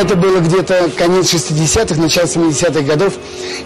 Это было где-то конец 60-х, начало 70-х годов.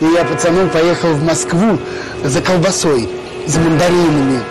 И я пацаном поехал в Москву за колбасой, за мандаринами.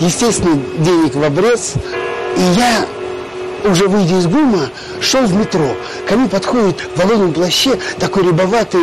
Естественно, денег в обрез. И я уже выйдя из ГУМа, шел в метро. Ко мне подходит в воловом плаще такой рябоватый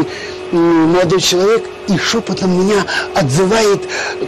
молодой человек и шепотом меня отзывает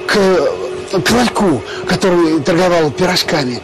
к, к ларьку, который торговал пирожками.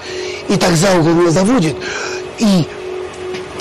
И так за угол меня заводит и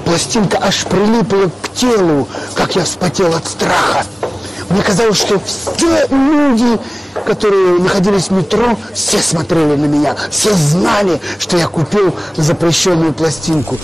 пластинка аж прилипла к телу, как я вспотел от страха. Мне казалось, что все люди, которые находились в метро, все смотрели на меня, все знали, что я купил запрещенную пластинку.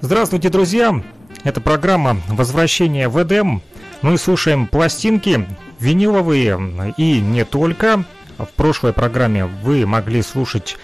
Здравствуйте, друзья! Это программа «Возвращение в Эдем». Мы слушаем пластинки виниловые и не только. В прошлой программе вы могли слушать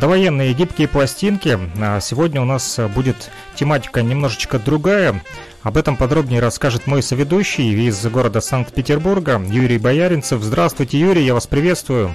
Довоенные гибкие пластинки. А сегодня у нас будет тематика немножечко другая. Об этом подробнее расскажет мой соведущий из города Санкт-Петербурга Юрий Бояринцев. Здравствуйте, Юрий, я вас приветствую.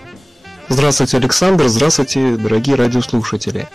Здравствуйте, Александр. Здравствуйте, дорогие радиослушатели.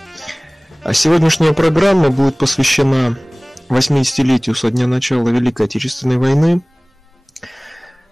А сегодняшняя программа будет посвящена 80-летию со дня начала Великой Отечественной войны.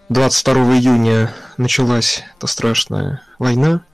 22 июня началась эта страшная война –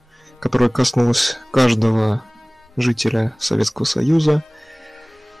которая коснулась каждого жителя Советского Союза.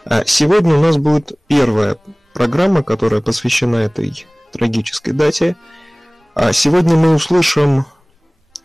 А сегодня у нас будет первая программа, которая посвящена этой трагической дате. А сегодня мы услышим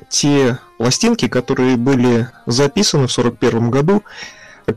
те пластинки, которые были записаны в 1941 году,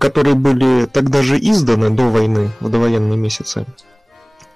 которые были тогда же изданы до войны, в довоенные месяцы.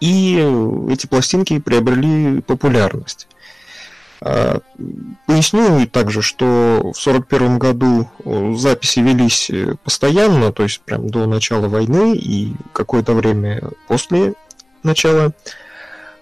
И эти пластинки приобрели популярность. А, поясню также, что в 1941 году записи велись э, постоянно, то есть прям до начала войны и какое-то время после начала.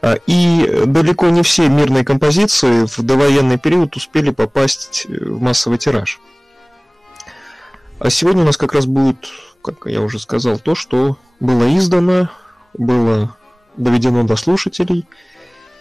А, и далеко не все мирные композиции в довоенный период успели попасть э, в массовый тираж. А сегодня у нас как раз будет, как я уже сказал, то, что было издано, было доведено до слушателей,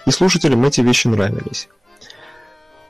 и слушателям эти вещи нравились.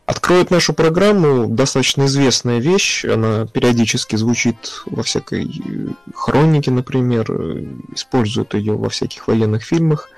Откроет нашу программу достаточно известная вещь, она периодически звучит во всякой э, хронике, например, э, используют ее во всяких военных фильмах.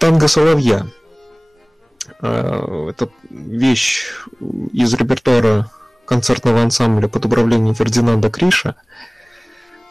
Танго Соловья. А, это вещь из репертуара концертного ансамбля под управлением Фердинанда Криша.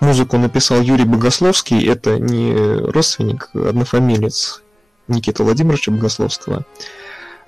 Музыку написал Юрий Богословский, это не родственник, а однофамилец Никиты Владимировича Богословского.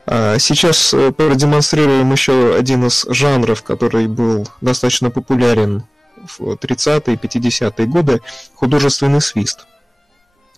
А, сейчас э, продемонстрируем еще один из жанров, который был достаточно популярен в 30-е и 50-е годы – художественный свист.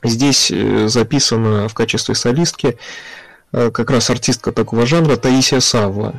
Здесь э, записана в качестве солистки э, как раз артистка такого жанра Таисия Савва.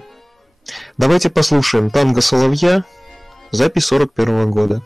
Давайте послушаем «Танго Соловья», запись 41 года.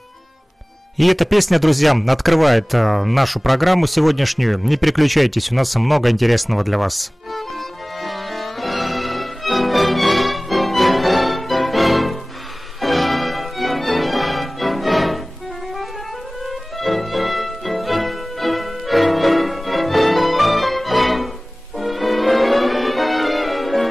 И эта песня, друзья, открывает нашу программу сегодняшнюю. Не переключайтесь, у нас много интересного для вас.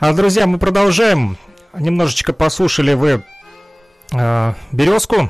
А, друзья, мы продолжаем. Немножечко послушали вы э, березку.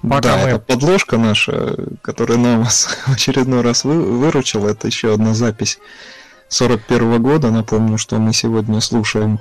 Пока да, мы... это подложка наша, которая нам в очередной раз вы, выручила. Это еще одна запись 41 -го года. Напомню, что мы сегодня слушаем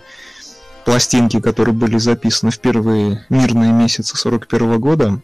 пластинки, которые были записаны в первые мирные месяцы 41 -го года.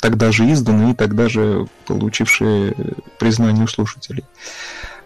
Тогда же изданы и тогда же получившие признание у слушателей.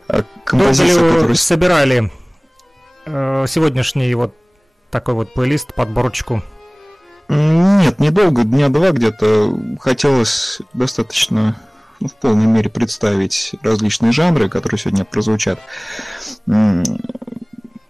А композиция, Долго ли которую... собирали сегодняшний вот такой вот плейлист, подборочку? Нет, недолго, дня два где-то. Хотелось достаточно ну, в полной мере представить различные жанры, которые сегодня прозвучат.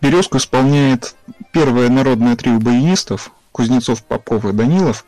Березку исполняет первое народное трио баянистов Кузнецов, Попов и Данилов.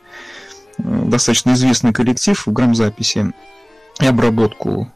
Достаточно известный коллектив в грамзаписи и обработку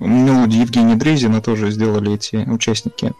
мелодии Евгения Дрезина тоже сделали эти участники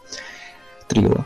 трио.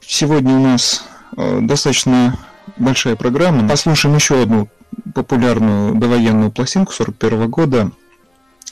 Сегодня у нас э, достаточно большая программа. Послушаем еще одну популярную довоенную пластинку 41 года.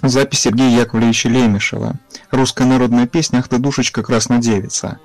Запись Сергея Яковлевича Лемешева. Русская народная песня «Ах ты, душечка, краснодевица».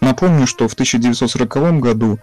Напомню, что в 1940 году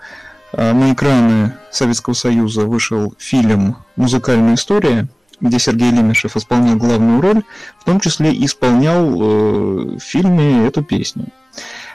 э, на экраны Советского Союза вышел фильм «Музыкальная история», где Сергей Лемешев исполнял главную роль, в том числе исполнял э, в фильме эту песню.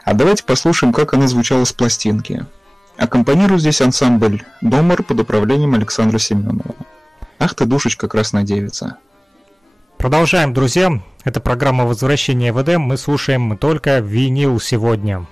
А давайте послушаем, как она звучала с пластинки. Аккомпанирует здесь ансамбль «Домар» под управлением Александра Семенова. Ах ты, душечка, красная девица. Продолжаем, друзья. Это программа «Возвращение в Эдем». Мы слушаем только винил сегодня.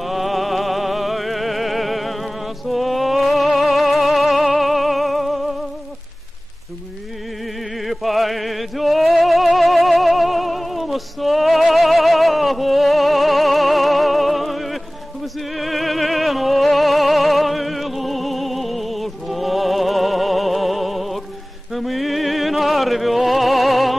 Любовь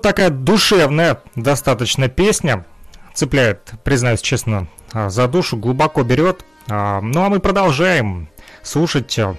вот такая душевная достаточно песня. Цепляет, признаюсь честно, а, за душу, глубоко берет. А, ну а мы продолжаем слушать а,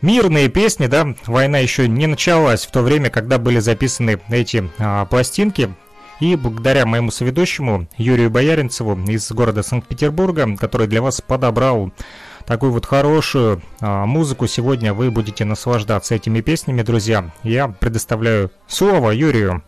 мирные песни, да, война еще не началась в то время, когда были записаны эти пластинки. И благодаря моему соведущему Юрию Бояринцеву из города Санкт-Петербурга, который для вас подобрал такую вот хорошую а, музыку, сегодня вы будете наслаждаться этими песнями, друзья. Я предоставляю слово Юрию.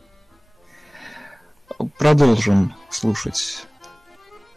Продолжим слушать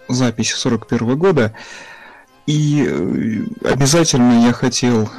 запись 41 года. И э, обязательно я хотел,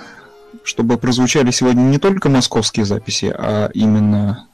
чтобы прозвучали сегодня не только московские записи, а именно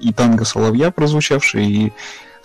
и танго Соловья прозвучавший, и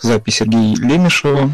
запись Сергея Лемешева,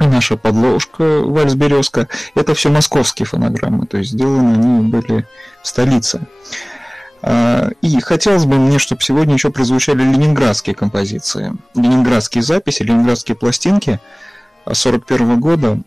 и наша подложка Вальс Березка. Это все московские фонограммы, то есть сделаны они были в столице. А, и хотелось бы мне, чтобы сегодня еще прозвучали ленинградские композиции, ленинградские записи, ленинградские пластинки 41 года.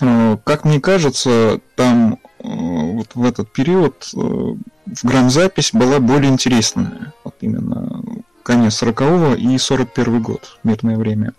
А, как мне кажется, там а, вот в этот период в грамзапись была более интересная. Вот именно конец 40-го и 41 год, мирное время.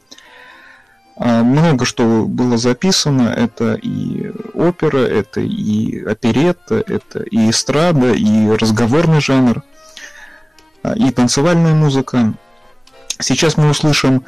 А, много что было записано, это и опера, это и оперетта, это и эстрада, и разговорный жанр, а, и танцевальная музыка. Сейчас мы услышим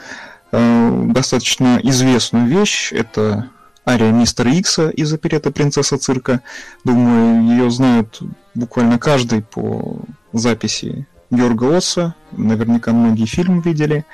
а, достаточно известную вещь, это ария мистера Икса из оперета «Принцесса цирка». Думаю, ее знают буквально каждый по записи Георга Осса, наверняка многие фильмы видели.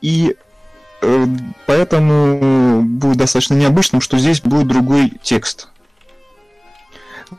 И поэтому будет достаточно необычным, что здесь будет другой текст.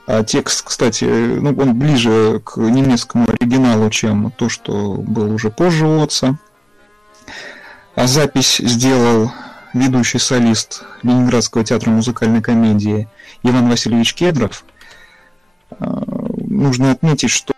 А текст, кстати, ну, он ближе к немецкому оригиналу, чем то, что было уже позже у Отца. А запись сделал ведущий солист Ленинградского театра музыкальной комедии Иван Васильевич Кедров. А, нужно отметить, что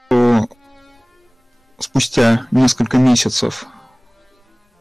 спустя несколько месяцев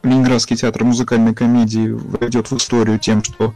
Ленинградский театр музыкальной комедии войдет в историю тем, что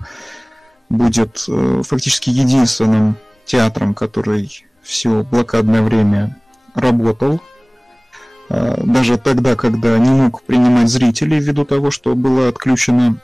будет э, фактически единственным театром, который все блокадное время работал. Э, даже тогда, когда не мог принимать зрителей ввиду того, что была отключена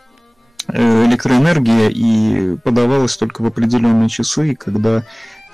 э, электроэнергия и подавалась только в определенные часы, когда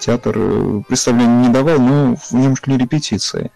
театр представления не давал, но в нем шли репетиции.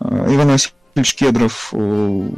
Э, Иван Васильевич Кедров э,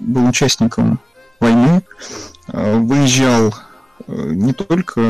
был участником войны, э, выезжал не только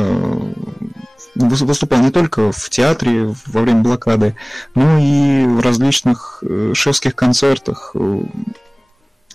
выступал не только в театре во время блокады, но и в различных шефских концертах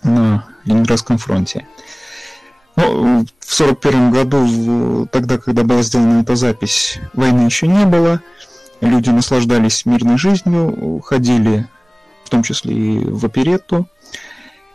на Ленинградском фронте. Но в 1941 году, тогда, когда была сделана эта запись, войны еще не было, люди наслаждались мирной жизнью, ходили в том числе и в оперетту.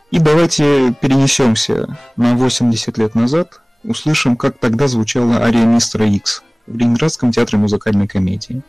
И давайте перенесемся на 80 лет назад, услышим, как тогда звучала ария мистера Икс в Ленинградском театре музыкальной комедии.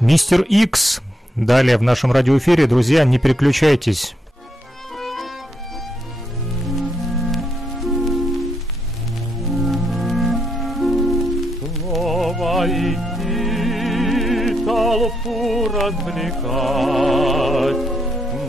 Мистер Икс. Далее в нашем радиоэфире, друзья, не переключайтесь. Снова идти толпу развлекать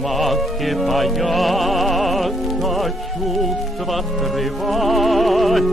маски боятся чувства скрывать.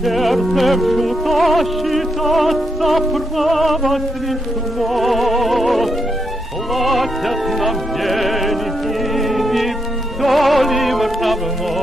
Сердцем чудо считаться право смешно. Платят нам деньги, и все им равно.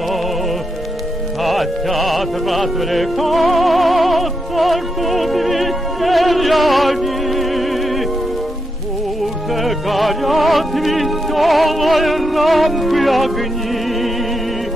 Хотят развлекаться, ждут веселья горят веселой рампы огни.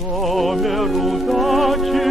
Номер удачи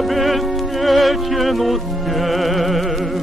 обеспечен успех,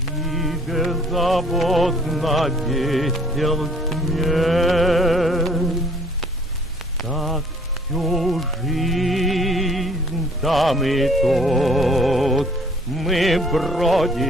И беззаботно весел смех. Так всю жизнь там и тут мы бродим,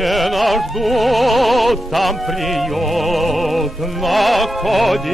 где нас ждут, там приют находим.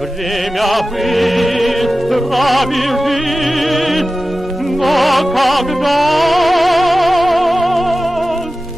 Время быстро бежит, но когда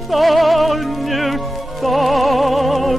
станешь стар,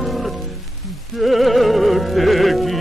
берегись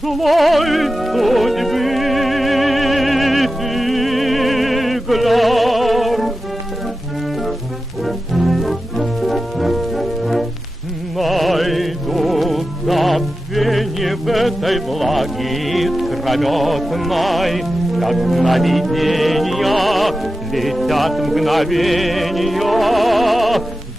злой судьбы. забвение в этой влаге искрометной, Как на мгновения летят мгновенья.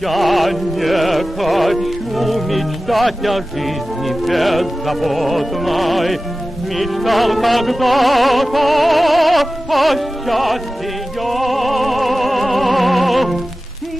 Я не хочу мечтать о жизни беззаботной, Мечтал когда-то о счастье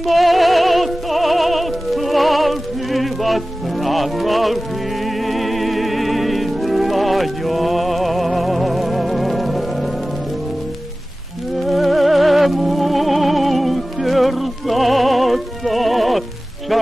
Но так сложилось странно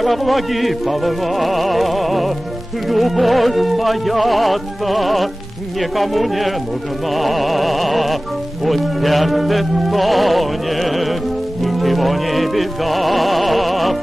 чара благи полна, Любовь бояться никому не нужна. Пусть сердце стонет, ничего не беда,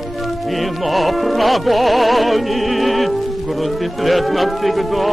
Вино прогонит грусть след навсегда.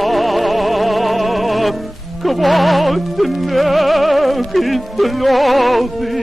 Сквозь смех и слезы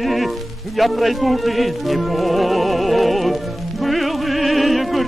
я пройду жизни путь,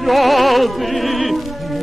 Грезы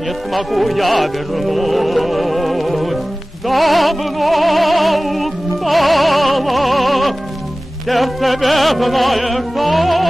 не смогу я вернуть. Давно устала, сердце бедное ждать.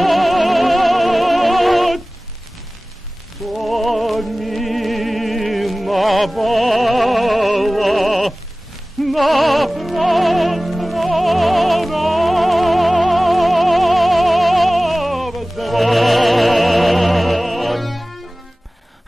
Что миновало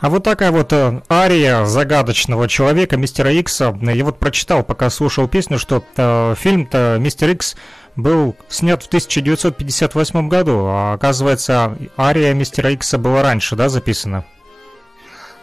А вот такая вот э, ария загадочного человека, мистера Икса. Я вот прочитал, пока слушал песню, что э, фильм-то «Мистер Икс» был снят в 1958 году, а оказывается, ария мистера Икса была раньше, да, записана?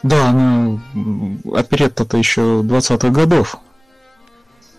Да, она оперетта-то еще 20-х годов.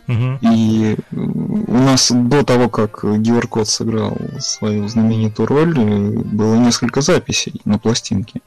Угу. И у нас до того, как Георг сыграл свою знаменитую роль, было несколько записей на пластинке.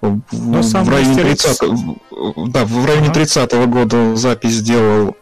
В, Но сам в районе мистер Икс- 30 в- да, в районе Ага. 30 года запись сделал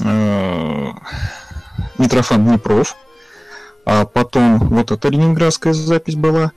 э, Митрофан Днепров, а потом вот эта ленинградская запись была,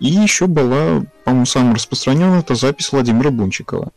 и еще была, по-моему, самая распространенная, это запись Владимира Бунчикова.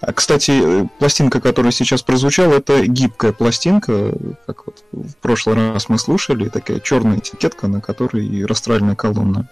А, Кстати, э, пластинка, которая сейчас прозвучала, это гибкая пластинка, как вот в прошлый раз мы слушали, такая черная этикетка, на которой растральная колонна.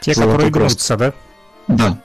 Те, Золотой которые красный. гнутся, да? Да.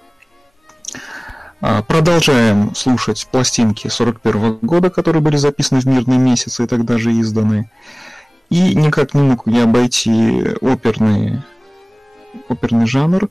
А, Продолжаем слушать пластинки 41 года, которые были записаны в мирные месяцы и тогда же изданы. И никак не мог я обойти оперный, оперный жанр.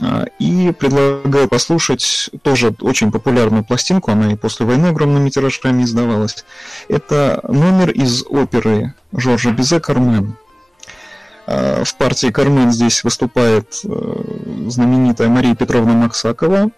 А, И предлагаю послушать тоже очень популярную пластинку, она и после войны огромными тиражами издавалась. Это номер из оперы Жоржа Бизе «Кармен». А, В партии Кармен здесь выступает э, знаменитая Мария Петровна Максакова,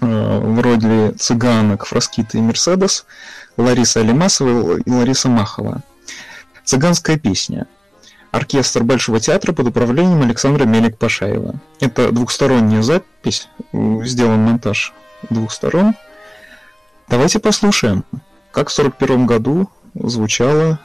э, в роли цыганок Фраскита и Мерседес, Лариса Алимасова и Лариса Махова. Цыганская песня. Оркестр Большого театра под управлением Александра Мелик-Пашаева. Это двухсторонняя запись, э, сделан монтаж двух сторон. Давайте послушаем, как в 1941 году звучала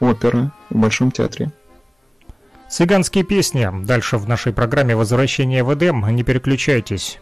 опера в Большом театре. Цыганские песни. Дальше в нашей программе «Возвращение в Эдем». Не переключайтесь.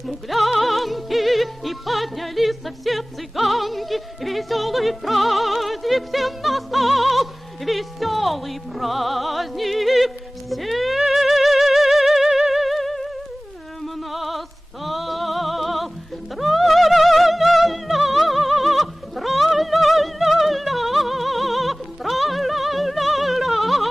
Смуглянки, И поднялись все цыганки, веселый праздник всем настал, веселый праздник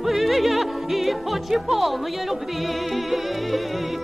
огневые, и очи полные любви.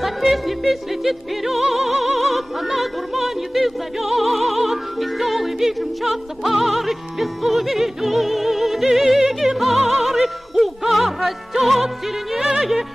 За песней пись летит вперед, она дурманит и зовет, веселый вихрь мчатся пары, безумие люди гитары, угар растет сильнее,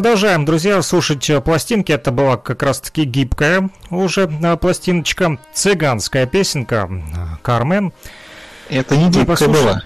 Продолжаем, друзья, слушать э, пластинки. Это была как раз-таки гибкая уже э, пластиночка, цыганская песенка э, «Кармен». Это не гибкая послушаем. была.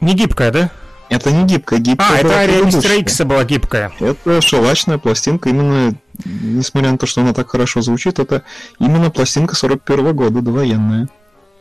Не гибкая, да? Это не гибкая, гибкая А, это ария мистера. Икса была гибкая. Это шелачная пластинка, именно, несмотря на то, что она так хорошо звучит, это именно пластинка 41 года, довоенная.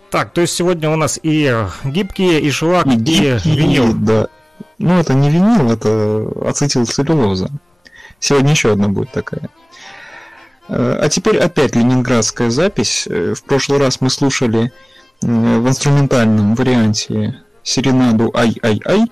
Так, то есть сегодня у нас и гибкие, и шелак, и, гибкий, винил. Да. Ну, это не винил, это ацетилцеллюлоза. Сегодня еще одна будет такая. Э, А теперь опять ленинградская запись. Э, В прошлый раз мы слушали э, в инструментальном варианте серенаду «Ай-ай-ай»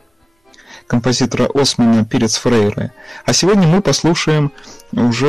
композитора Османа Перец Фрейре. А сегодня мы послушаем уже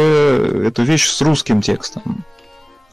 эту вещь с русским текстом.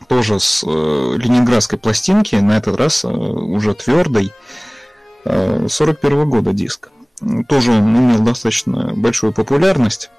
Тоже с ленинградской пластинки, на этот раз уже твердой, 41 года диск. Тоже он имел достаточно большую популярность.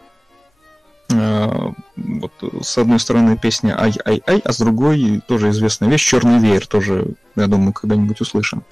Э, Вот, с одной стороны песня «Ай-ай-ай», а с другой тоже известная вещь «Черный веер», тоже, я думаю, когда-нибудь услышим.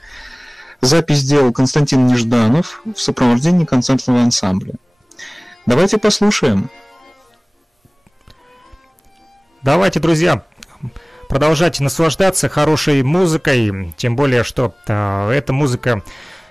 Запись сделал Константин Нежданов в сопровождении концертного ансамбля. Давайте послушаем. Давайте, друзья, продолжайте наслаждаться хорошей музыкой, тем более, что э, эта музыка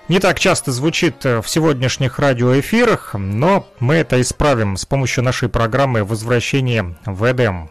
не так часто звучит э, в сегодняшних радиоэфирах, но мы это исправим с помощью нашей программы «Возвращение в Эдем».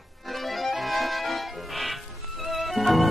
ай-яй-яй,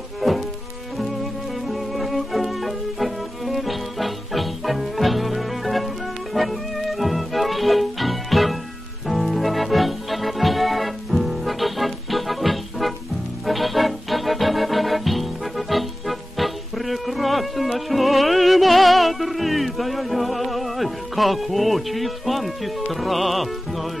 как очи испанки страстной.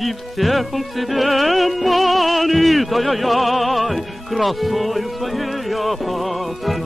И всех он к себе манит, ай-яй-яй, красою своей опасной.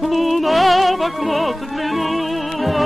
Луна в окно заглянула,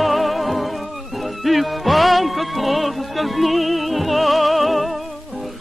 Испанка сложно скользнула,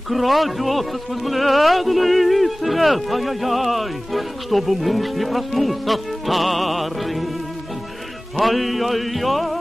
Крадется сквозь бледный свет, ай-яй-яй, Чтобы муж не проснулся старый. Ай-яй-яй,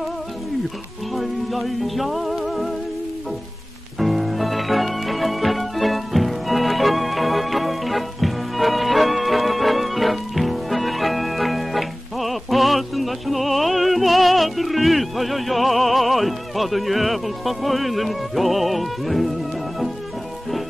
ночной Мадрид, ай-яй-яй, Под небом спокойным звездным.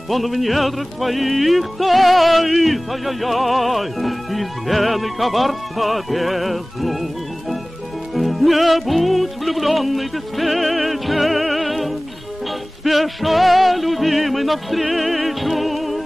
Он в недрах своих таит, ай-яй-яй, Измены коварства бездну. Не будь влюбленный беспечен, Спеша, любимый, навстречу,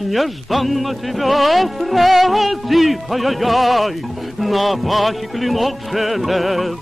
Нежданно тебя сразит, ай-яй-яй, На пахе клинок железный.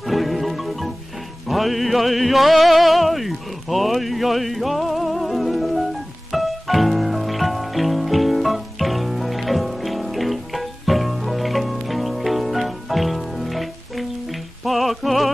Ай-яй-яй, ай-яй-яй.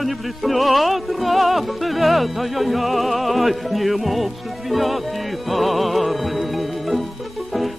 Не блеснет рассвет, ай-яй-яй, Не молча звенят гитары.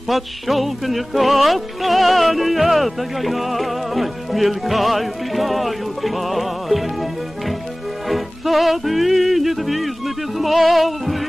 Под щелканье касания, ай-яй-яй, Мелькают и тают пары. Сады недвижны, безмолвны,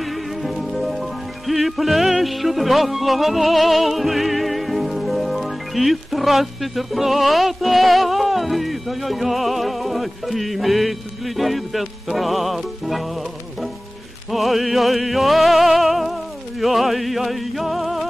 И плещут весла волны, и страсти сердца ай-яй-яй, И месяц глядит бесстрастно. Ай-яй-яй, ай-яй-яй.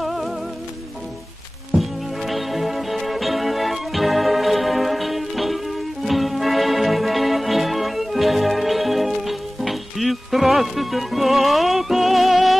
И страсти сердца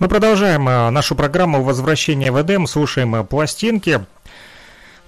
Мы продолжаем э, нашу программу «Возвращение в Эдем». Слушаем э, пластинки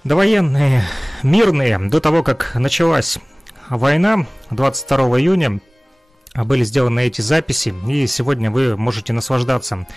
довоенные, мирные. До того, как началась война, 22 июня были сделаны эти записи. И сегодня вы можете наслаждаться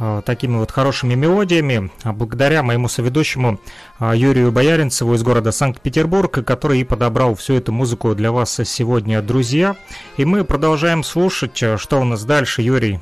э, такими вот хорошими мелодиями а благодаря моему соведущему Юрию Бояринцеву из города Санкт-Петербург, который и подобрал всю эту музыку для вас сегодня, друзья. И мы продолжаем слушать. Что у нас дальше, Юрий?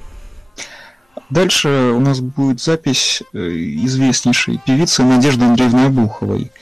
Дальше у нас будет запись э, известнейшей певицы Надежды Андреевны Обуховой.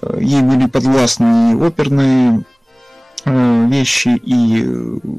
Э, Ей были подвластны и оперные э, вещи, и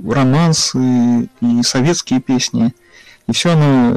романсы, и советские песни. И все она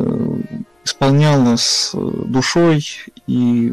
исполняла с душой и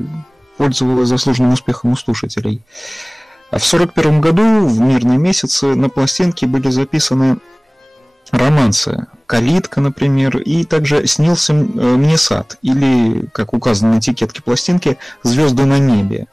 пользовалась заслуженным успехом у слушателей. А в 1941 году, в мирные месяцы, на пластинке были записаны романсы «Калитка», например, и также «Снился э, мне сад», или, как указано на этикетке пластинки, «Звезды на небе».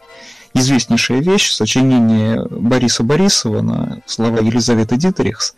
Известнейшая вещь, сочинение Бориса Борисова на слова Елизаветы Дитерихс.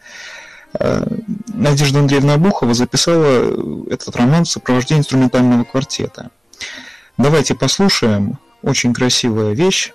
Э, Надежда Андреевна Обухова записала этот роман в сопровождении инструментального квартета. Давайте послушаем. Очень красивая вещь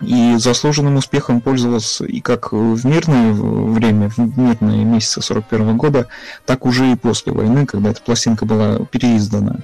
и заслуженным успехом пользовался и как в мирное время, в мирные месяцы 41 года, так уже и после войны, когда эта пластинка была переиздана.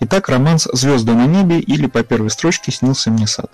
Итак, романс «Звезды на небе» или по первой строчке «Снился мне сад».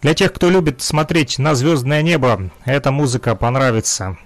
Для тех, кто любит смотреть на звездное небо, эта музыка понравится.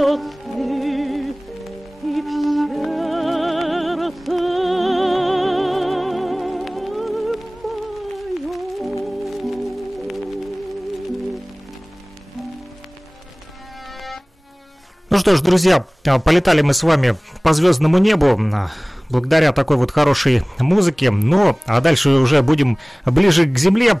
Друзья, а, полетали мы с вами по звездному небу а, благодаря такой вот хорошей музыке. Но, а дальше уже будем ближе к земле.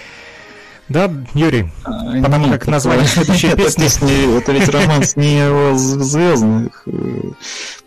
Да, Юрий? А, Потому нет, как название следующей нет, песни... Это, песни, это ведь романс не о звездных э,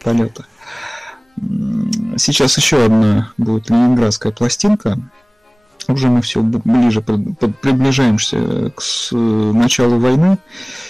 полетах. Сейчас еще одна будет ленинградская пластинка. Уже мы все ближе приближаемся к началу войны.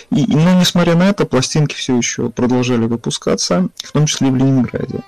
И, но несмотря на это, пластинки все еще продолжали выпускаться, в том числе и в Ленинграде.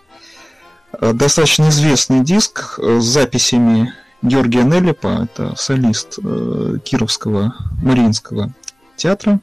Э, достаточно известный диск с записями Георгия Неллипа, это солист э, Кировского Мариинского театра.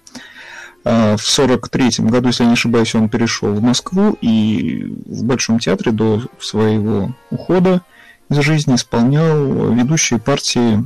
Э, в 1943 году, если я не ошибаюсь, он перешел в Москву и в Большом театре до своего ухода из жизни исполнял ведущие партии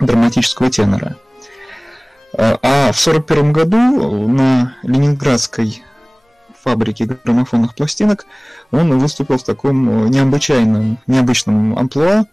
драматического тенора. А в 1941 году на ленинградской фабрике граммофонных пластинок он выступил в таком необычайном, необычном амплуа,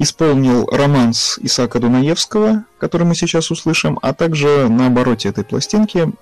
исполнил романс Исаака Дунаевского, который мы сейчас услышим, а также на обороте этой пластинки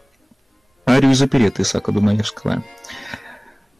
арию запереты Исаака Дунаевского.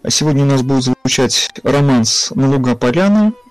Сегодня у нас будет звучать романс «На луга поляны», а,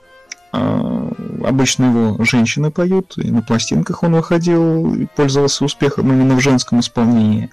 обычно его женщины поют, и на пластинках он выходил и пользовался успехом именно в женском исполнении.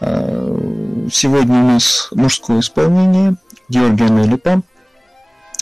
А, сегодня у нас мужское исполнение Георгия Нелипа.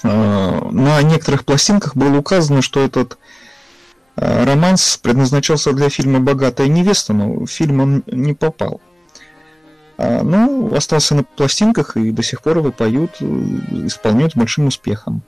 А, на некоторых пластинках было указано, что этот романс предназначался для фильма «Богатая невеста», но в фильм он не попал. Но остался на пластинках и до сих пор его поют, исполняют с большим успехом.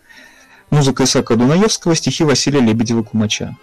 Музыка Исака Дунаевского, стихи Василия Лебедева-Кумача.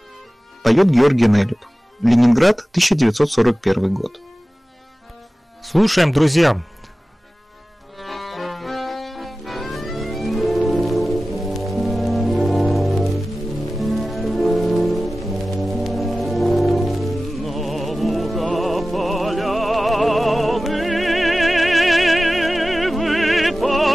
Поет Георгий Нелюб. Ленинград, 1941 год. Слушаем, друзья.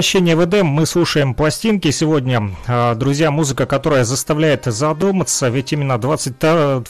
Программа «Возвращение в Эдем». Мы слушаем пластинки сегодня. А, друзья, музыка, которая заставляет задуматься, ведь именно 22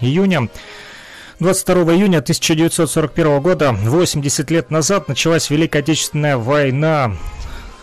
июня 22 июня 1941 года, 80 лет назад, началась Великая Отечественная война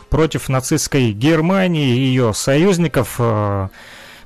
против нацистской Германии и ее союзников.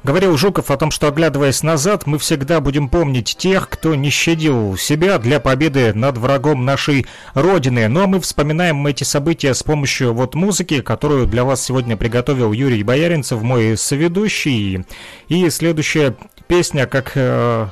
Говорил Жуков о том, что, оглядываясь назад, мы всегда будем помнить тех, кто не щадил себя для победы над врагом нашей Родины. Ну а мы вспоминаем эти события с помощью вот музыки, которую для вас сегодня приготовил Юрий Бояринцев, мой соведущий. И следующая песня, как... Э,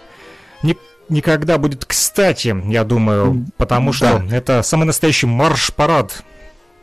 не никогда будет кстати, я думаю, потому что да. это самый настоящий марш-парад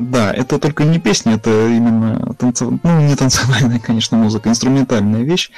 да, это только не песня, это именно танцев... ну, не танцевальная, конечно, музыка, инструментальная вещь.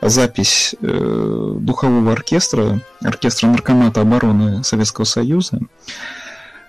Запись э, духового оркестра, оркестра Наркомата обороны Советского Союза.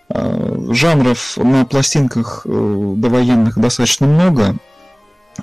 Э, жанров на пластинках э, довоенных достаточно много.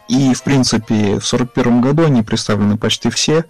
И, в принципе, в 1941 году они представлены почти все.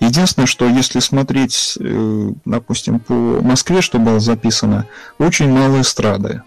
Единственное, что если смотреть, э, допустим, по Москве, что было записано, очень мало эстрады.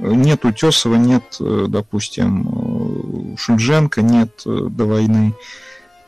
Нет Утесова, нет, э, допустим, э, Шульженко, нет э, до войны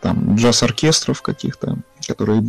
там джаз-оркестров каких-то, которые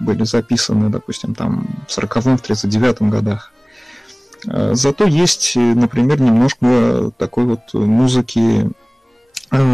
были записаны, допустим, там в 40-м, в 39-м годах. Зато есть, например, немножко такой вот музыки,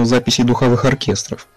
записей духовых оркестров.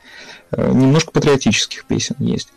Немножко патриотических песен есть.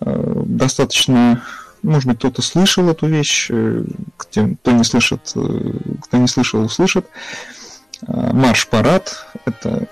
Достаточно может быть, кто-то слышал эту вещь, э, кто не слышит, э, кто не слышал, услышит. Э, Марш-парад – это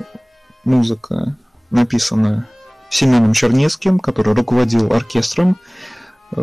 музыка, написанная Семеном Чернецким, который руководил оркестром,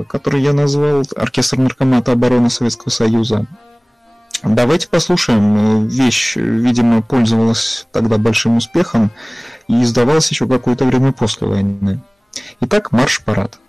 который я назвал оркестр наркомата обороны Советского Союза. Давайте послушаем. Вещь, видимо, пользовалась тогда большим успехом и издавалась еще какое-то время после войны. Итак, марш-парад.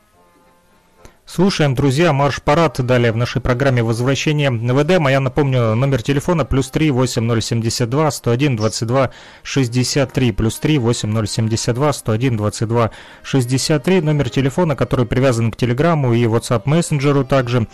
Слушаем, друзья, марш-парад далее в нашей программе «Возвращение в Эдем». А я напомню, номер телефона плюс 3 8072 101 22 63 плюс 3 8072 101 22 63 номер телефона, который привязан к Телеграмму и WhatsApp мессенджеру также.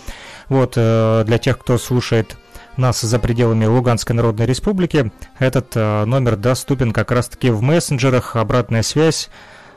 Вот, э, для тех, кто слушает нас за пределами Луганской Народной Республики, этот э, номер доступен как раз-таки в мессенджерах, обратная связь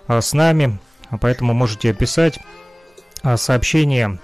э, с нами, поэтому можете писать сообщение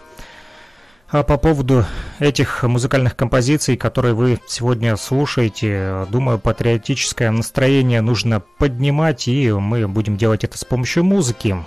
а, по поводу этих музыкальных композиций, которые вы сегодня слушаете. Думаю, патриотическое настроение нужно поднимать, и мы будем делать это с помощью музыки.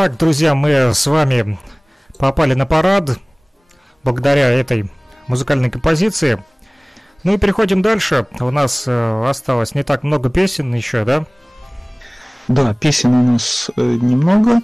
Вот так, друзья, мы с вами попали на парад благодаря этой музыкальной композиции. Ну и переходим дальше. У нас э, осталось не так много песен еще, да? Да, песен у нас э, немного,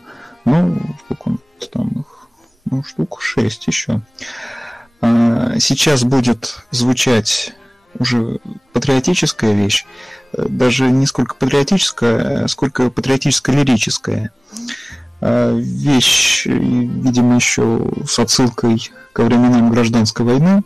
ну, сколько нас там их? Ну, штук шесть еще. А, сейчас будет звучать уже патриотическая вещь, э, даже не сколько патриотическая, а сколько патриотическо-лирическая. А, вещь, видимо, еще с отсылкой ко временам гражданской войны,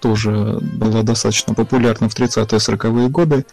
тоже была достаточно популярна в 30-40-е годы.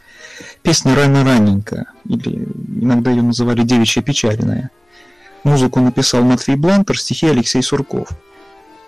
Песня «Рано-раненько», или иногда ее называли «Девичья печальная». Музыку написал Матвей Блантер, стихи Алексей Сурков.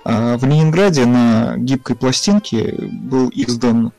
А в Ленинграде на гибкой пластинке был издан,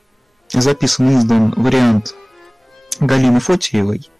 записан издан вариант Галины Фотиевой.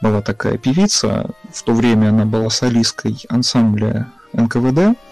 Была такая певица, в то время она была солисткой ансамбля НКВД –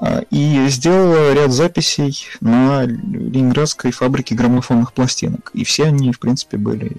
а, и сделала ряд записей на ленинградской фабрике граммофонных пластинок. И все они, в принципе, были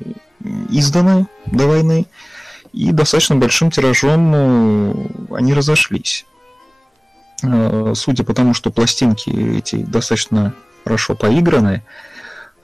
изданы до войны, и достаточно большим тиражом э, они разошлись. А, судя по тому, что пластинки эти достаточно хорошо поиграны,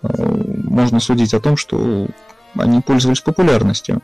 э, можно судить о том, что они пользовались популярностью.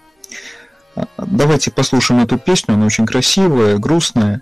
Давайте послушаем эту песню, она очень красивая, грустная.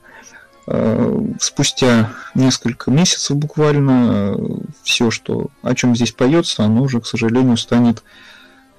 Э, спустя несколько месяцев буквально э, все, что, о чем здесь поется, оно уже, к сожалению, станет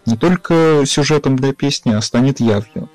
не только сюжетом для песни, а станет явью.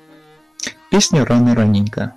Песня рано-раненько.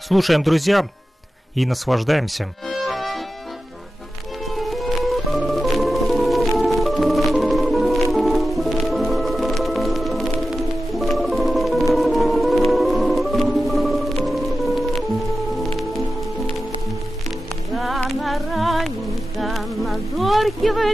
Слушаем, друзья, и наслаждаемся.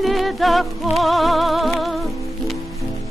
Ледоход.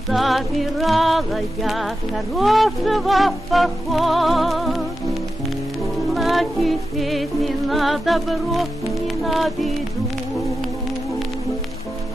Забирала я хорошего в поход. На чистете, на добро и на беду.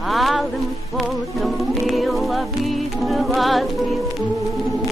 Алым полком сила вышила звезду.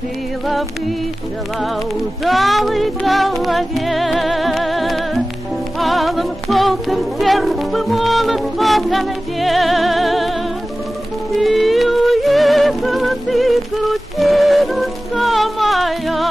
Сила вышила удалой голове алым молот по конве. И уехала ты, крутилушка моя,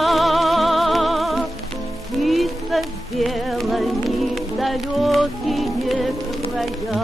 Чисто сделали далекие края.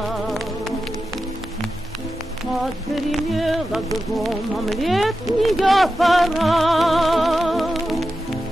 Отгремела громом летняя пора,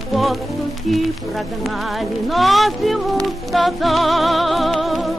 Пастухи прогнали на зиму стада.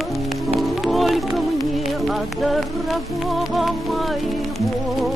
Только мне от дорогого моего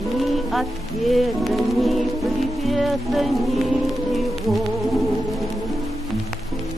Ни ответа, ни привета, ничего.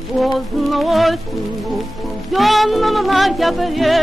Поздно осенью, в темном ноябре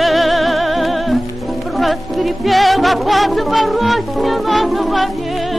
Проскрипела подворотня на дворе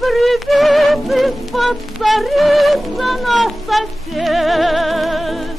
привет повторится на сосед.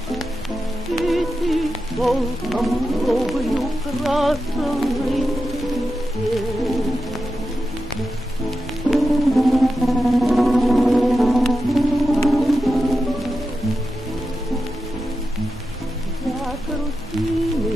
Цвети толком новую красный. Я грустины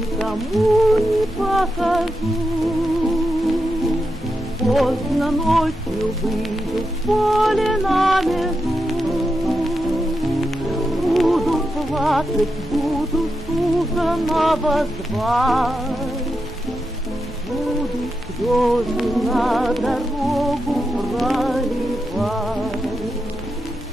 никому не покажу. Поздно ночью выйду в поле на межу. Буду плакать, буду суженого звать. Буду слезы на дорогу проливать.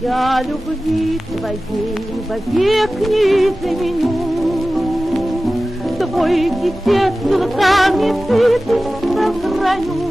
Я любви твоей вовек не изменю. Твой кисет цветами сыпет сохраню.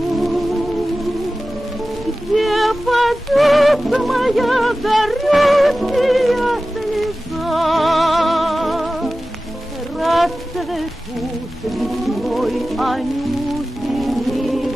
Где падет моя горячая Весной Анютины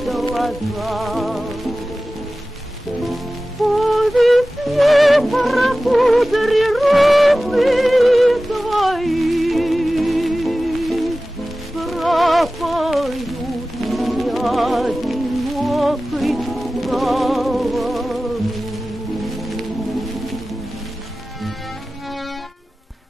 глаза. По весне пропудри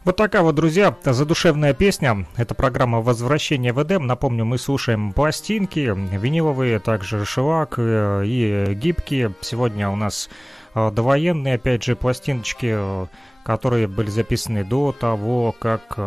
Вот такая вот, друзья, задушевная песня. Это программа «Возвращение в Эдем». Напомню, мы слушаем пластинки, виниловые, также шелак э, и гибкие. Сегодня у нас э, довоенные, опять же, пластиночки, э, которые были записаны до того, как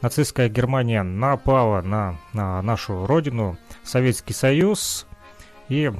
нацистская Германия напала на, на нашу родину, Советский Союз. И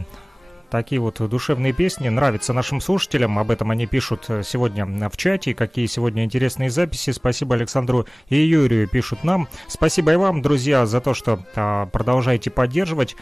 такие вот душевные песни нравятся нашим слушателям. Об этом они пишут э, сегодня в чате. Какие сегодня интересные записи. Спасибо Александру и Юрию пишут нам. Спасибо и вам, друзья, за то, что а, продолжаете поддерживать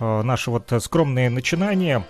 а, наши вот скромные начинания.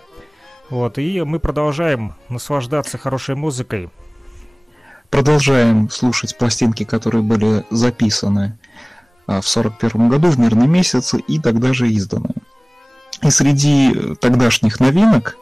Вот, и мы продолжаем наслаждаться хорошей музыкой. Продолжаем слушать пластинки, которые были записаны в 1941 году в мирные месяцы и тогда же изданы. И среди тогдашних новинок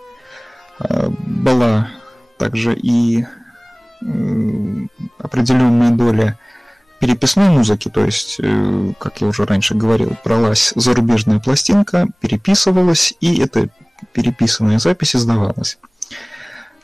э, была также и определенная доля переписной музыки, то есть, э, как я уже раньше говорил, бралась зарубежная пластинка, переписывалась, и эта переписанная запись издавалась.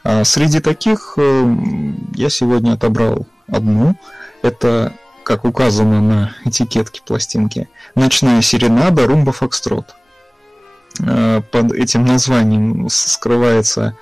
А среди таких э, я сегодня отобрал одну. Это, как указано на этикетке пластинки, «Ночная серенада Румба Фокстрот». Э, под этим названием скрывается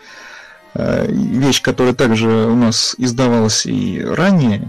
э, вещь, которая также у нас издавалась и ранее.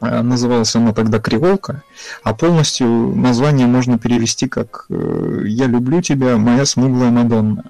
Э, называлась она тогда «Криволка», а полностью название можно перевести как «Я люблю тебя, моя смуглая Мадонна».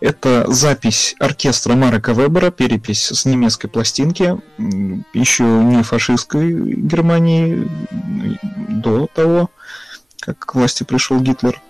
Это запись оркестра Марека Вебера, перепись с немецкой пластинки, еще не фашистской Германии, до того, как к власти пришел Гитлер –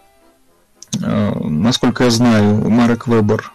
насколько я знаю, Марек Вебер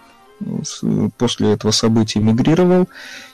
после этого события эмигрировал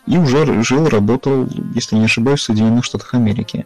и уже жил, работал, если не ошибаюсь, в Соединенных Штатах Америки.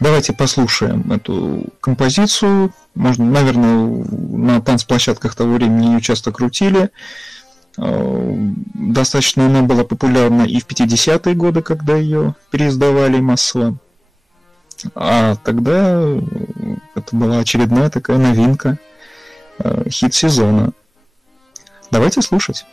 Давайте послушаем эту композицию. Можно, наверное, на танцплощадках того времени ее часто крутили. Э, достаточно она была популярна и в 50-е годы, когда ее переиздавали массово. А тогда это была очередная такая новинка – Э, хит сезона. Давайте слушать.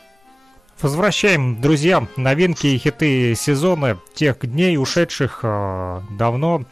Возвращаем, друзья, новинки и хиты сезона тех дней, ушедших э, давно.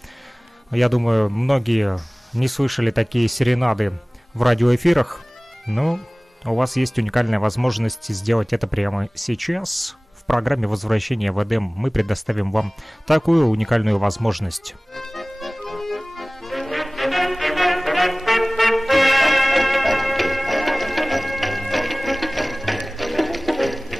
Я думаю, многие не слышали такие серенады в радиоэфирах. Ну, у вас есть уникальная возможность сделать это прямо сейчас. В программе «Возвращение в Эдем» мы предоставим вам такую уникальную возможность.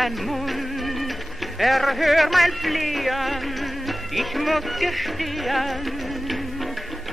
Dein Mund, erhör mein Fliehen, ich muss gestehen,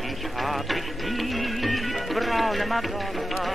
ich hab dich lieb, braune Madonna.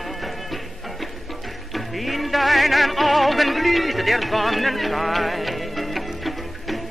In deinen Augen blüht der Sonnenschein,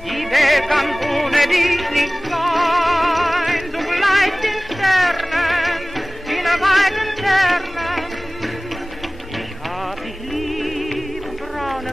die Welt kann ohne dich nicht sein,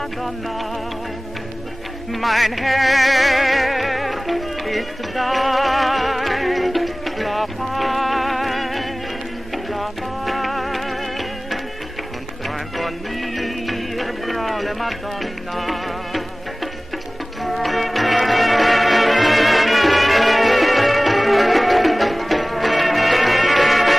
Madonna. Mein Herz ist dein, schlaf ein, schlaf ein und träum von mir, braune Madonna.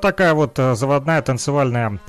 Вот такая вот э, заводная танцевальная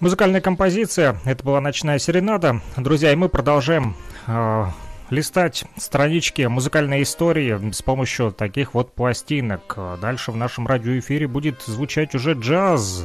музыкальная композиция. Это была «Ночная серенада». Друзья, и мы продолжаем э, листать странички музыкальной истории с помощью таких вот пластинок. Дальше в нашем радиоэфире будет звучать уже джаз.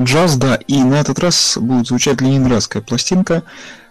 Джаз, да, и на этот раз будет звучать ленинградская пластинка.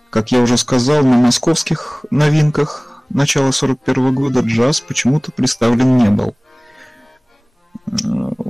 Как я уже сказал, на московских новинках начала 41 года джаз почему-то представлен не был.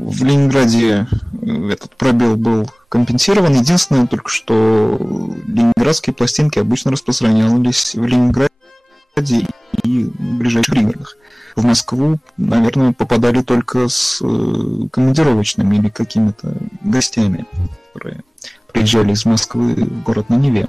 В Ленинграде этот пробел был компенсирован. Единственное только, что ленинградские пластинки обычно распространялись в Ленинграде и ближайших пригородах. В Москву, наверное, попадали только с э, командировочными или какими-то гостями, которые приезжали из Москвы в город на Неве.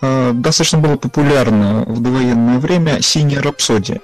А, достаточно было популярно в довоенное время «Синяя рапсодия».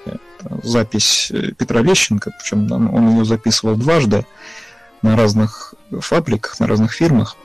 Запись э, Петра Лещенко, причем он ее записывал дважды на разных фабриках, на разных фирмах.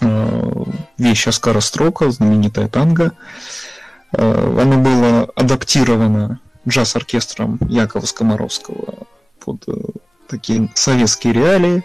А, вещь Оскара Строка, знаменитая танго. А, оно было адаптировано джаз-оркестром Якова Скоморовского под э, такие советские реалии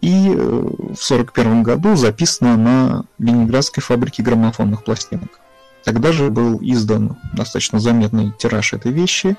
и э, в 1941 году записано на Ленинградской фабрике граммофонных пластинок. Тогда же был издан достаточно заметный тираж этой вещи.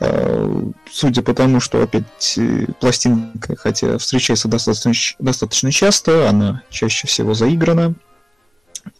Э, судя по тому, что опять э, пластинка, хотя встречается достаточно, достаточно часто, она чаще всего заиграна.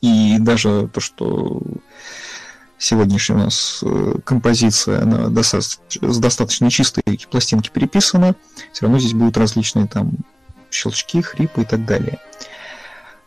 И даже то, что сегодняшняя у нас композиция, она достаточно, с достаточно чистой пластинки переписана, все равно здесь будут различные там щелчки, хрипы и так далее.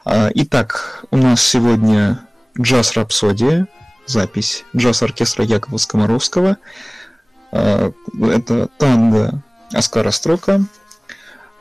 А, итак, у нас сегодня джаз-рапсодия, запись джаз-оркестра Якова Скоморовского. А, это танго Оскара Строка.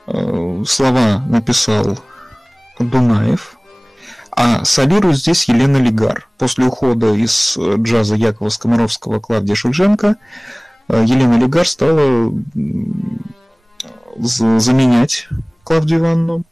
А, слова написал Дунаев. А солирует здесь Елена Лигар. После ухода из джаза Якова Скоморовского Клавдия Шульженко Елена Лигар стала заменять Клавдию Ивановну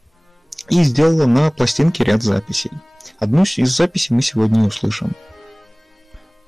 и сделала на пластинке ряд записей. Одну из записей мы сегодня услышим.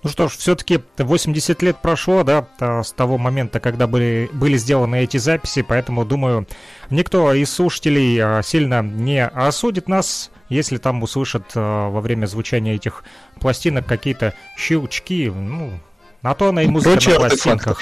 Ну что ж, все-таки 80 лет прошло, да, с того момента, когда были, были сделаны эти записи, поэтому, думаю, никто из слушателей а, сильно не осудит нас, если там услышат а, во время звучания этих пластинок какие-то щелчки, ну, на то она и музыка Прочие на пластинках.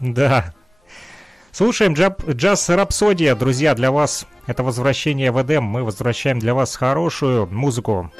Да. Слушаем джаз Рапсодия, друзья, для вас это возвращение в Эдем. Мы возвращаем для вас хорошую музыку.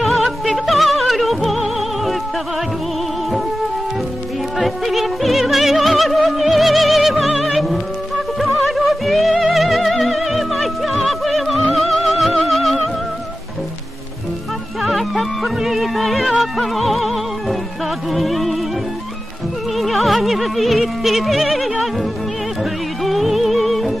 иду,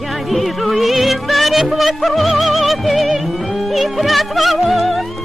я вижу издали твой профиль и прятва лун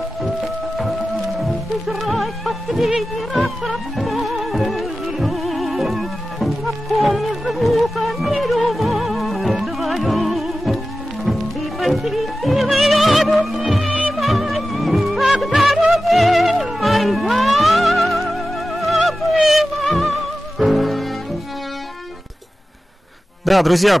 Да, друзья,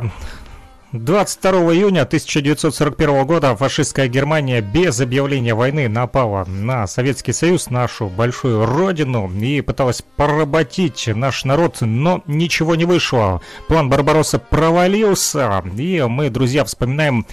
22 июня 1941 года фашистская Германия без объявления войны напала на Советский Союз, нашу большую родину, и пыталась поработить наш народ, но ничего не вышло. План Барбаросса провалился, и мы, друзья, вспоминаем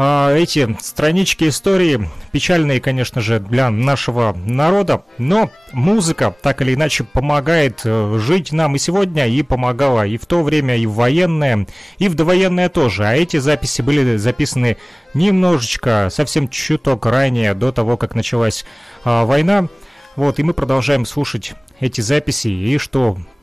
эти странички истории, печальные, конечно же, для нашего народа, но музыка так или иначе помогает э, жить нам и сегодня, и помогала и в то время, и в военное, и в довоенное тоже. А эти записи были записаны немножечко, совсем чуток ранее, до того, как началась а, война. Вот, и мы продолжаем слушать эти записи, и что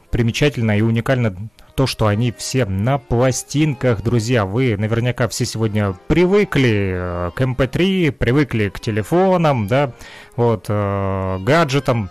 примечательно и уникально то, что они все на пластинках, друзья. Вы наверняка все сегодня привыкли э, к MP3, привыкли к телефонам, да, вот, э, гаджетам.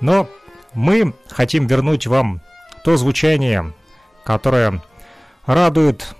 Но мы хотим вернуть вам то звучание, которое радует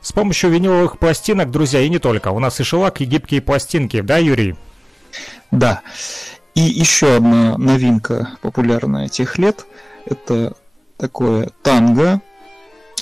с помощью виниловых пластинок, друзья, и не только. У нас и шелак, и гибкие пластинки, да, Юрий? Да. И еще одна новинка популярная тех лет – это такое танго,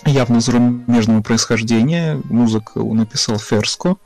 явно зарубежного происхождения. Музыку написал Ферско.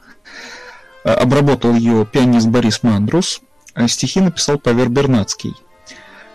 А, Обработал ее пианист Борис Мандрус. а Стихи написал Павер Бернацкий.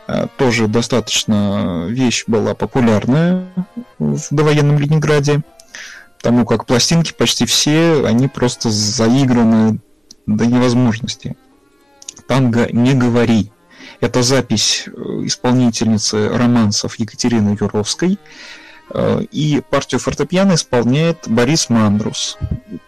А, Тоже достаточно вещь была популярная в довоенном Ленинграде, потому как пластинки почти все, они просто заиграны до невозможности. Танго «Не говори». Это запись э, исполнительницы романсов Екатерины Юровской. Э, И партию фортепиано исполняет Борис Мандрус,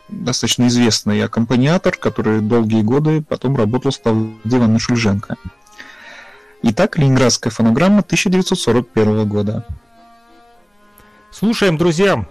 достаточно известный аккомпаниатор, который долгие годы потом работал с Клавдией Шульженко. Итак, Ленинградская фонограмма 1941 года. Слушаем, друзья.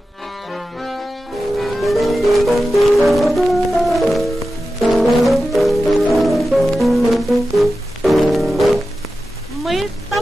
Мы с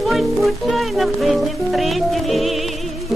тобой случайно в жизни встретились,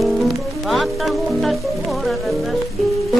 Потому так скоро разошлись.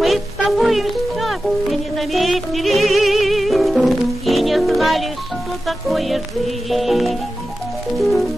Мы с тобой счастья не заметили И не знали, что такое жизнь.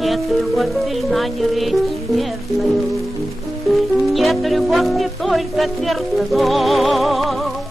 Нет, любовь сильна не речью нежною, Нет, любовь не только сердце зов.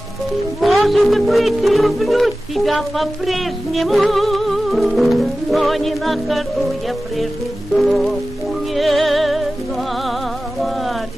Может быть, люблю тебя по-прежнему, но не нахожу я прежних слов. Не говори.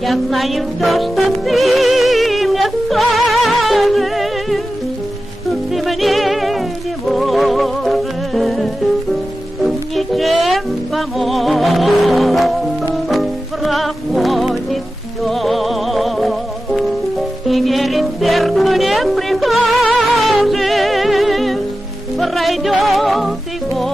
Я знаю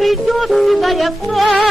придет седая старость,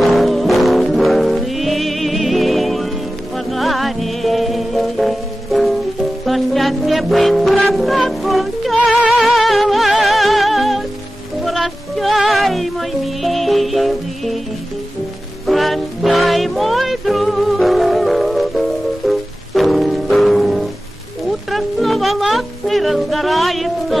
лаской разгорается,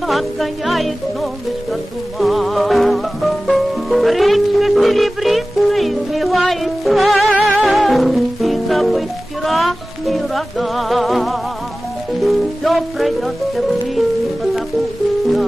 Отгоняет солнышко туман. Речка серебрится, измевается, И забыть вчерашний ураган. Все пройдет, все в жизни позабудется,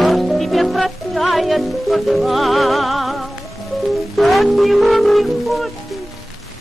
ж тебе прощает, жива? Кто чего не хочет,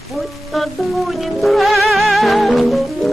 Пусть тот будет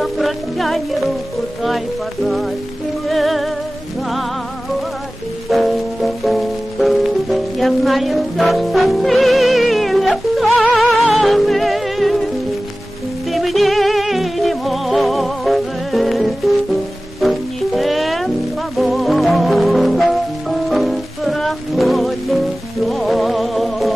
На прощание руку дай пожать Не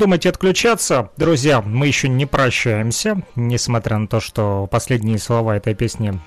вздумайте отключаться, друзья, мы еще не прощаемся, несмотря на то, что последние слова этой песни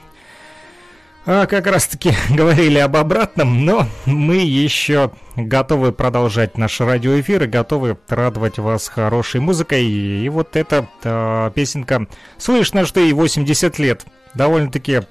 а, как раз таки говорили об обратном, но мы еще готовы продолжать наш радиоэфир и готовы радовать вас хорошей музыкой. И, вот эта а, песенка, слышно, что ей 80 лет, довольно-таки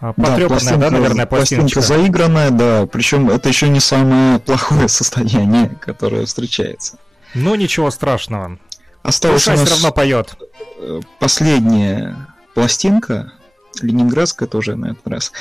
потрепанная, да, наверное, пластиночка. пластинка заигранная, да, причем это еще не самое плохое состояние, которое встречается. Ну, ничего страшного. Осталась у Душа все равно поет. э, последняя пластинка, ленинградская тоже на этот раз.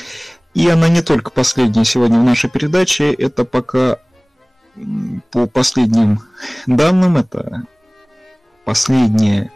И она не только последняя сегодня в нашей передаче, это пока по последним данным, это последняя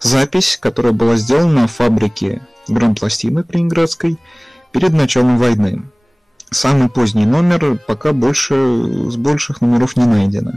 запись, которая была сделана на фабрике грампластинок ленинградской перед началом войны. Самый поздний номер пока больше с больших номеров не найдено.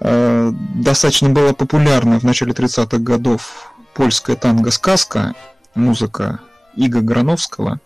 Э, Достаточно была популярна в начале 30-х годов польская танго-сказка, музыка Иго Грановского.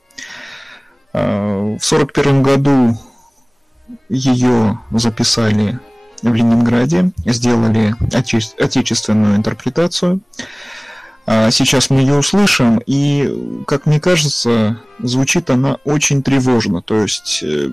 Э, В 41 году ее записали в Ленинграде, сделали отече- отечественную интерпретацию. А Сейчас мы ее услышим, и, как мне кажется, звучит она очень тревожно. То есть э,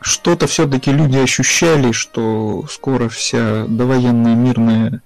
что-то все-таки люди ощущали, что скоро вся довоенная мирная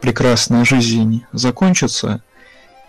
прекрасная жизнь закончится,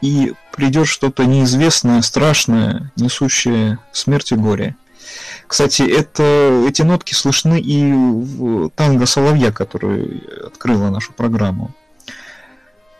и придет что-то неизвестное, страшное, несущее смерть и горе. Кстати, это, эти нотки слышны и в танго «Соловья», который открыла нашу программу.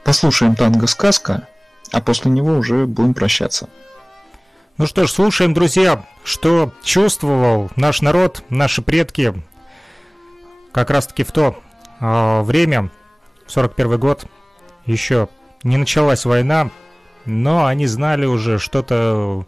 Послушаем танго «Сказка», а после него уже будем прощаться. Ну что ж, слушаем, друзья, что чувствовал наш народ, наши предки, как раз-таки в то а, время, в 41 год, еще не началась война, но они знали уже, что-то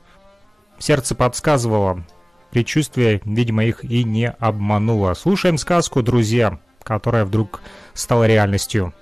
сердце подсказывало, предчувствие, видимо, их и не обмануло. Слушаем сказку, друзья, которая вдруг стала реальностью.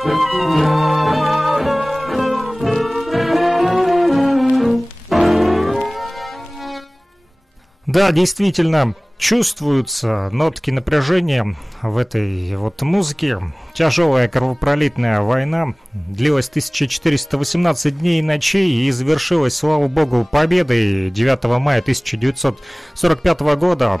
Действительно, чувствуются нотки напряжения в этой вот музыке. Тяжелая кровопролитная война длилась 1418 дней и ночей и завершилась, слава богу, победой 9 мая 1945 года.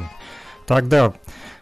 Тогда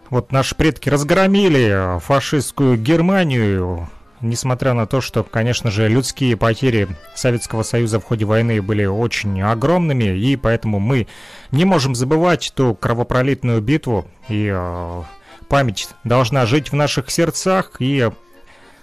вот наши предки разгромили фашистскую Германию, несмотря на то, что, конечно же, людские потери Советского Союза в ходе войны были очень огромными, и поэтому мы не можем забывать ту кровопролитную битву, и э, память должна жить в наших сердцах, и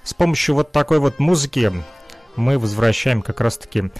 с помощью вот такой вот музыки мы возвращаем как раз-таки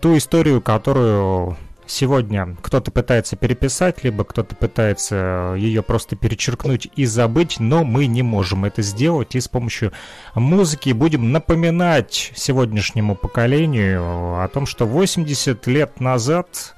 ту историю, которую сегодня кто-то пытается переписать, либо кто-то пытается ее просто перечеркнуть и забыть, но мы не можем это сделать, и с помощью музыки будем напоминать сегодняшнему поколению о том, что 80 лет назад,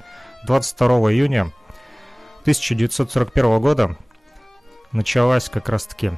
22 июня 1941 года, началась как раз-таки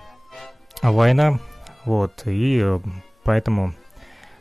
война, вот, и поэтому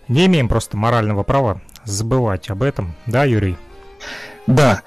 не имеем просто морального права забывать об этом, да, Юрий? Да,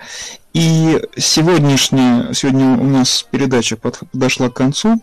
и сегодняшняя, сегодня у нас передача подошла к концу.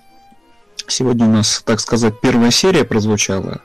Сегодня у нас, так сказать, первая серия прозвучала.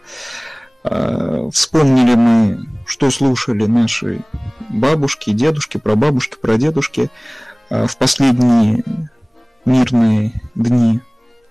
А, вспомнили мы, что слушали наши бабушки, дедушки, прабабушки, прадедушки а, в последние мирные дни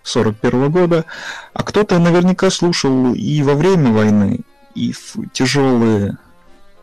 41 года, а кто-то наверняка слушал и во время войны, и в тяжелые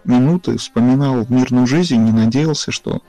минуты вспоминал мирную жизнь и надеялся, что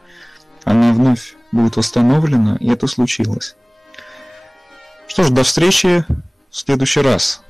она вновь будет восстановлена, и это случилось. Что ж, до встречи в следующий раз.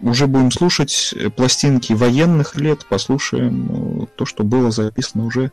Уже будем слушать пластинки военных лет, послушаем э, то, что было записано уже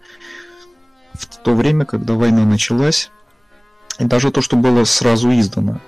в то время, когда война началась, и даже то, что было сразу издано.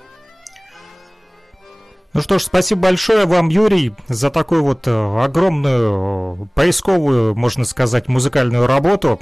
Ну что ж, спасибо большое вам, Юрий, за такую вот э, огромную поисковую, можно сказать, музыкальную работу.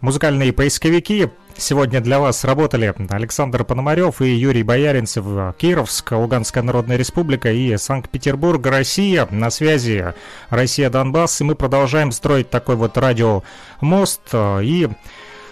Музыкальные поисковики сегодня для вас работали Александр Пономарев и Юрий Бояринцев, Кировск, Луганская Народная Республика и Санкт-Петербург, Россия. На связи Россия Донбасс, и мы продолжаем строить такой вот радиомост. И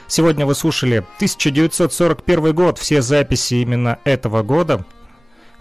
сегодня вы слушали 1941 год, все записи именно этого года.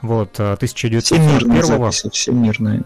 Вот, 1941 э, всемирные.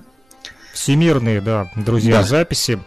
Всемирные, да, друзья, да. записи.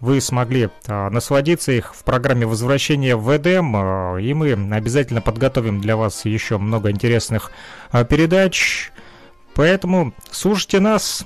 Вы смогли а, насладиться их в программе возвращения в Эдем, а, и мы обязательно подготовим для вас еще много интересных а, передач. Поэтому слушайте нас.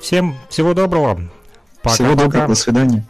Всем всего доброго. Пока, всего доброго, до свидания.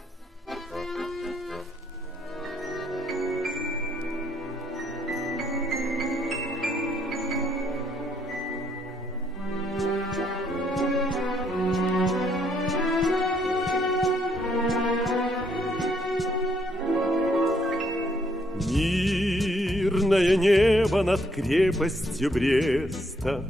Крепостью Бреста.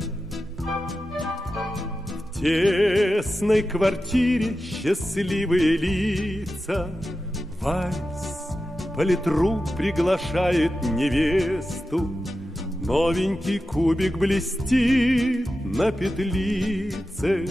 В тесной квартире счастливые лица, Вальс политрук приглашает невесту, Новенький кубик блестит на петлице.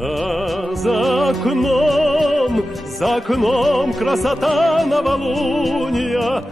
А за окном, за окном красота новолуния,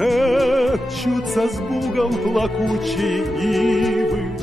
Шепчутся с бугом плакучие ивы.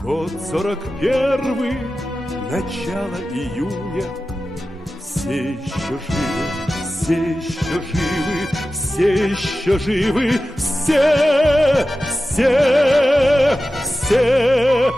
Год сорок первый, начало июня, Все еще живы, все еще живы, все еще живы, все, все, все.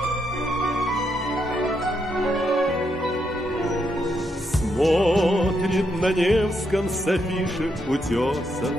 Смотрит на Невском с афиши утесов.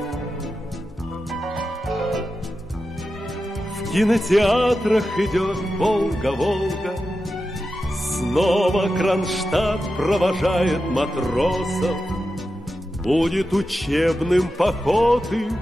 В кинотеатрах идет Волга-Волга, Снова Кронштадт провожает матросов. Будет учебным поход их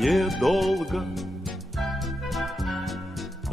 недолго.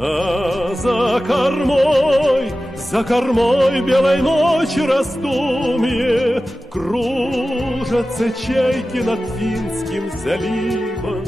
А за кормой за кормой белой ночи раздумье Кружатся чайки над Финским заливом.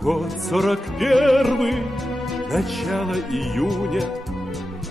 Год сорок первый, начало июня,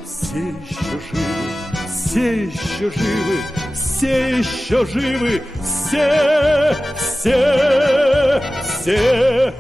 Все еще живы, все еще живы, все еще живы, все, все, все.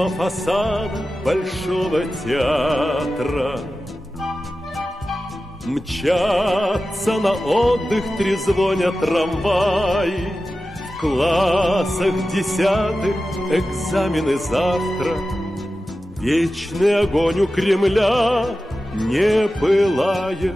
Мимо фасада Большого театра. Мчатся на отдых, трезвонят трамваи В классах десятых экзамены завтра. Вечный огонь у Кремля не пылает.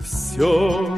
Все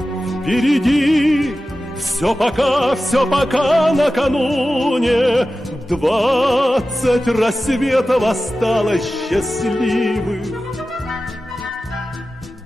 впереди, все пока, все пока накануне Двадцать рассветов осталось счастливых.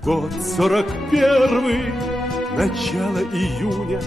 Год сорок первый, начало июня.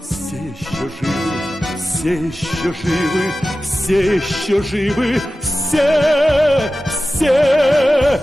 Все еще живы, все еще живы, все еще живы. Все, все,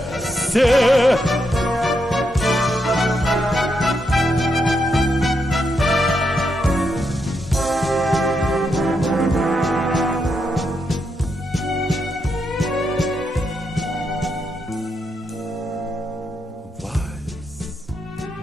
все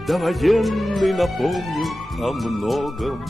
Довоенный напомнил о многом.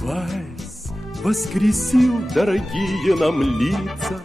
Вальс воскресил дорогие нам лица,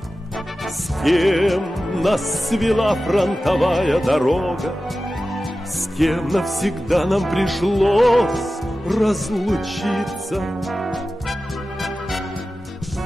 С кем нас свела фронтовая дорога, С кем навсегда нам пришлось разлучиться.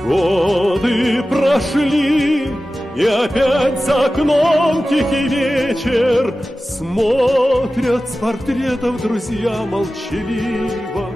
Годы прошли, и опять за окном тихий вечер Смотрят с портретов друзья молчаливо.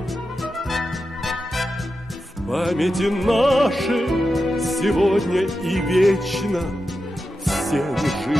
В памяти нашей сегодня и вечно Все не живы,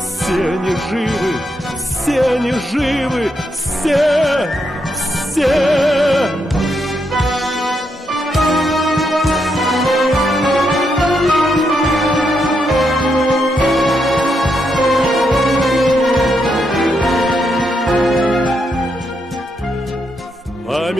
все не живы, все не живы Все, все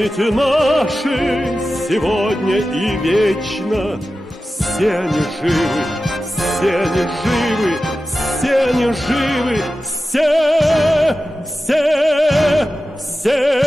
памяти нашей сегодня и вечно все они живы, все они живы, все они живы, все, все, все.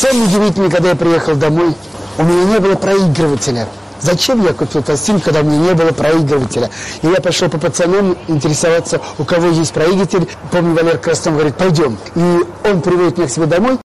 Самое удивительное, когда я приехал домой, у меня не было проигрывателя. Зачем я купил пластинку, когда у меня не было проигрывателя? И я пошел по пацанам интересоваться, у кого есть проигрыватель. Помню, Валер Краснов говорит, пойдем. И он приводит меня к себе домой.